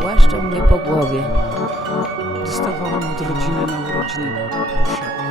Głaszczą mnie po głowie. Dostawałam od rodziny na urodziny puszaki.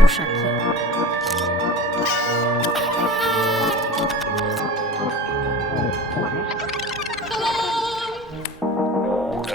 Puszaki.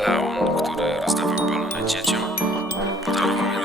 Leon, który rozdawał balony dzieciom, podarował mi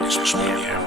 również szpilię.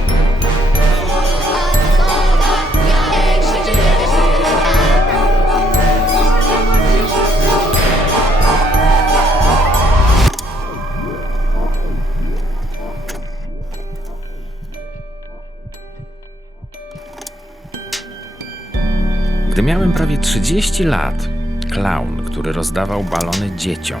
Gdy miałem prawie 30 lat, klaun, który rozdawał balony dzieciom,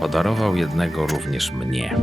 podarował jednego również mnie.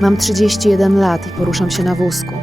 Mam 31 lat i poruszam się na wózku.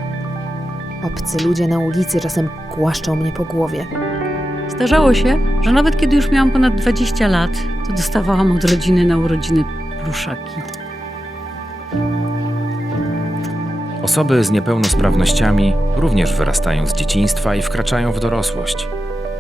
Obcy ludzie na ulicy czasem głaszczą mnie po głowie. Zdarzało się, że nawet kiedy już miałam ponad 20 lat, to dostawałam od rodziny na urodziny pluszaki. Osoby z niepełnosprawnościami również wyrastają z dzieciństwa i wkraczają w dorosłość.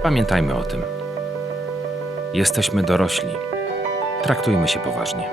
Pamiętajmy o tym. Jesteśmy dorośli. Traktujmy się poważnie.